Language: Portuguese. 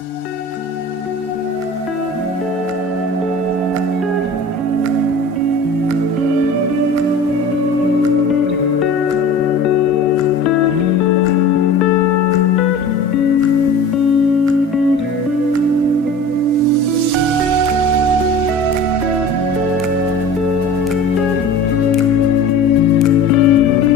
Música